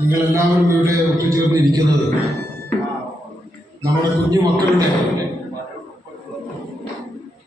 നിങ്ങളെല്ലാവരും ഇവിടെ ഒത്തുചേർന്നിരിക്കുന്നത് നമ്മുടെ കുഞ്ഞു മക്കളുടെ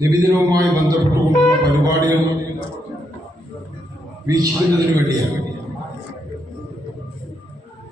നിബിദിനവുമായി ബന്ധപ്പെട്ടുകൊണ്ടുള്ള പരിപാടികൾ വീക്ഷിക്കുന്നതിന് വേണ്ടിയാണ്.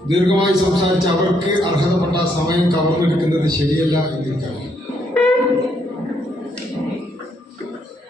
ദീർഘമായി സംസാരിച്ച് അവർക്ക് അർഹതപ്പെട്ട സമയം കവർന്നെടുക്കുന്നത് ശരിയല്ല എന്നിരിക്കണം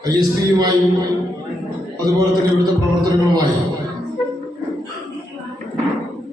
ഐ എസ് പിയുമായും അതുപോലെ തന്നെ ഇവിടുത്തെ പ്രവർത്തനങ്ങളുമായും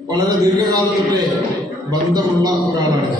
വളരെ ദീർഘകാലത്തെ ബന്ധമുള്ള ഒരാളാണ്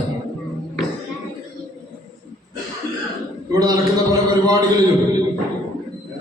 ഇവിടെ നടക്കുന്ന പല പരിപാടികളിലും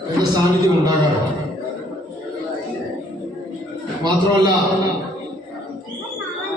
എന്റെ സാന്നിധ്യം ഉണ്ടാകാറുണ്ട്. മാത്രമല്ല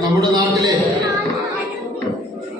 നമ്മുടെ നാട്ടിലെ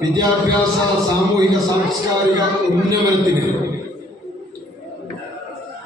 വിദ്യാഭ്യാസ സാമൂഹിക സാംസ്കാരിക ഉന്നമനത്തിന്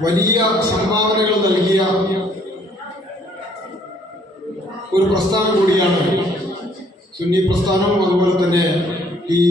വലിയ സംഭാവനകൾ നൽകിയ ഒരു പ്രസ്ഥാനം കൂടിയാണ് സുന്നി പ്രസ്ഥാനവും അതുപോലെ തന്നെ ഈ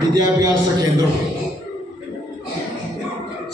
വിദ്യാഭ്യാസ കേന്ദ്രം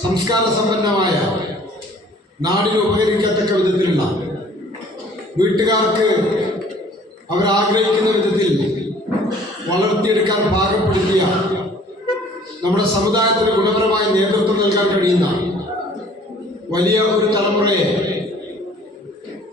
സംസ്കാര സമ്പന്നമായ നാടിന് ഉപകരിക്കത്തക്ക വിധത്തിലുള്ള വീട്ടുകാർക്ക് അവരാഗ്രഹിക്കുന്ന വിധത്തിൽ വളർത്തിയെടുക്കാൻ പാകപ്പെടുത്തിയ നമ്മുടെ സമുദായത്തിന് ഗുണപരമായ നേതൃത്വം നൽകാൻ കഴിയുന്ന വലിയ ഒരു തലമുറയെ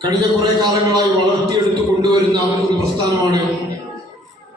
കഴിഞ്ഞ കുറെ കാലങ്ങളായി വളർത്തിയെടുത്തു കൊണ്ടുവരുന്ന ഒരു പ്രസ്ഥാനമാണ്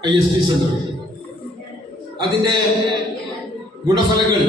ഐ എസ് ടി സെന്റർ. അതിന്റെ ഗുണഫലങ്ങൾ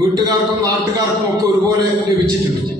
വീട്ടുകാർക്കും നാട്ടുകാർക്കും ഒക്കെ ഒരുപോലെ ലഭിച്ചിട്ടുണ്ട്.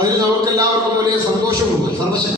അതിൽ നമുക്കെല്ലാവർക്കും വലിയ സന്തോഷമുണ്ട്. സന്തോഷം